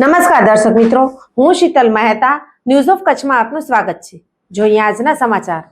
નમસ્કાર દર્શક મિત્રો, હું શીતલ મહેતા ન્યૂઝ ઓફ કચ્છમાં આપનું સ્વાગત છે. જોઈએ આજના સમાચાર.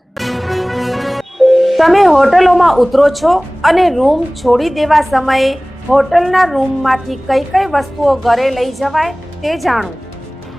તમે હોટલોમાં ઉતરો છો અને રૂમ છોડી દેવા સમયે હોટલના રૂમમાંથી કઈ કઈ વસ્તુઓ ઘરે લઈ જવાય તે જાણો.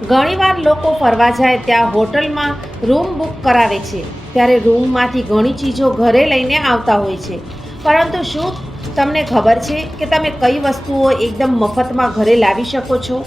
ઘણીવાર લોકો ફરવા જાય ત્યાં હોટલમાં રૂમ બુક કરાવે છે. ત્યારે રૂમમાંથી ઘણી ચીજો ઘરે લઈને આવતા હોય છે. પરંતુ શું તમને ખબર છે કે તમે કઈ વસ્તુઓ એકદમ મફતમાં ઘરે લાવી શકો છો?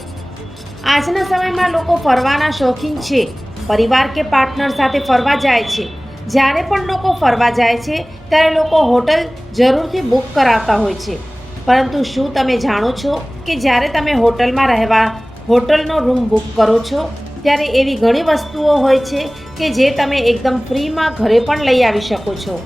આજના સમયમાં લોકો ફરવાના શોખીન છે. પરિવાર કે પાર્ટનર સાથે ફરવા જાય છે. જ્યારે પણ લોકો ફરવા જાય છે, ત્યારે લોકો હોટલ જરૂરથી બુક કરાવતા હોય છે. પરંતુ શું તમે જાણો છો કે જ્યારે તમે હોટલમાં રહેવા, હોટલનો રૂમ બુક કરો છો, ત્યારે એવી ઘણી વસ્તુઓ હોય છે કે જે તમે એકદમ ફ્રીમાં ઘરે પણ લઈ આવી શકો છો.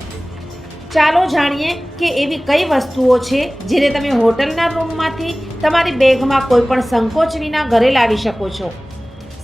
ચાલો જાણીએ કે એવી કઈ વસ્તુઓ છે જેને તમે હોટલના રૂમમાંથી તમારી બેગમાં કોઈ પણ સંકોચ વિના ઘરે લાવી શકો છો.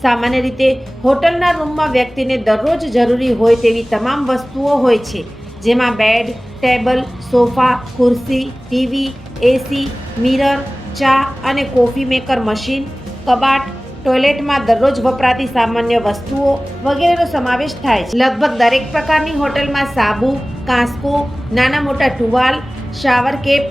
સામાન્ય રીતે હોટલના રૂમમાં વ્યક્તિને દરરોજ જરૂરી હોય તેવી તમામ વસ્તુઓ હોય છે, જેમાં બેડ, ટેબલ, સોફા, ખુરશી, ટીવી, એસી, મિરર, ચા અને કોફી મેકર મશીન, કબાટ ટોયલેટમાં દરરોજ વપરાતી સામાન્ય વસ્તુઓ વગેરેનો સમાવેશ થાય છે. લગભગ દરેક પ્રકારની હોટલમાં સાબુ, કાંસકો, નાના મોટા ટુવાલ, શાવર કેપ,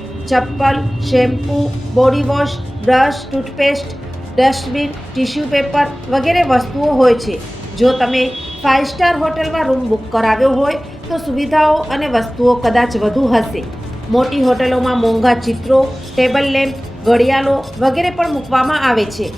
ચપ્પલ, shampoo, body wash, brush, toothpaste, dustbin, tissue paper વગેરે વસ્તુઓ હોય છે. જો તમે ફાઇવ સ્ટાર હોટલમાં રૂમ બુક કરાવ્યો હોય, તો સુવિધાઓ અને વસ્તુઓ કદાચ વધુ હશે. મોટી હોટલોમાં મોંઘા ચિત્રો, ટેબલ લેમ્પ, ઘડિયાળો વગેરે પણ મૂકવામાં આવે છે.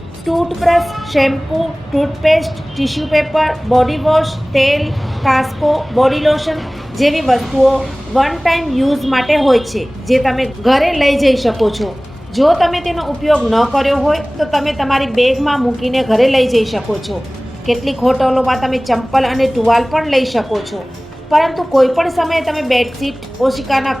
Toothbrush shampoo toothpaste tissue paper body wash તેલ કાસ્કો બોડી લોશન જેવી વસ્તુઓ વન ટાઈમ યુઝ માટે હોય છે, જે તમે ઘરે લઈ જઈ શકો છો. જો તમે તેનો ઉપયોગ ન કર્યો હોય, તો તમે તમારી બેગમાં મૂકીને ઘરે લઈ જઈ શકો છો. કેટલીક હોટલોમાં તમે ચંપલ અને ટુવાલ પણ લઈ શકો છો. પરંતુ કોઈપણ સમયે તમે બેડશીટ, ઓશિકાના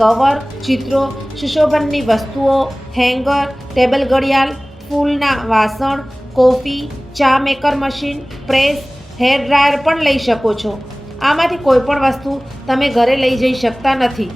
કવર, ચિત્રો, સુશોભનની વસ્તુઓ, હેંગર, ટેબલ ઘડિયાળ ફૂલના વાસણ, કોફી, ચા maker machine, press, hair dryer પણ લઈ શકો છો. આમાંથી કોઈ પણ વસ્તુ તમે ઘરે લઈ જઈ શકતા નથી.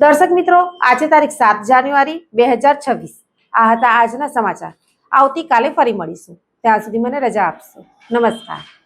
દર્શક મિત્રો, આજે તારીખ સાત જાન્યુઆરી બે હજાર છવ્વીસ. આ હતા આજના સમાચાર. આવતીકાલે ફરી મળીશું. ત્યાં સુધી મને રજા આપશો. નમસ્કાર.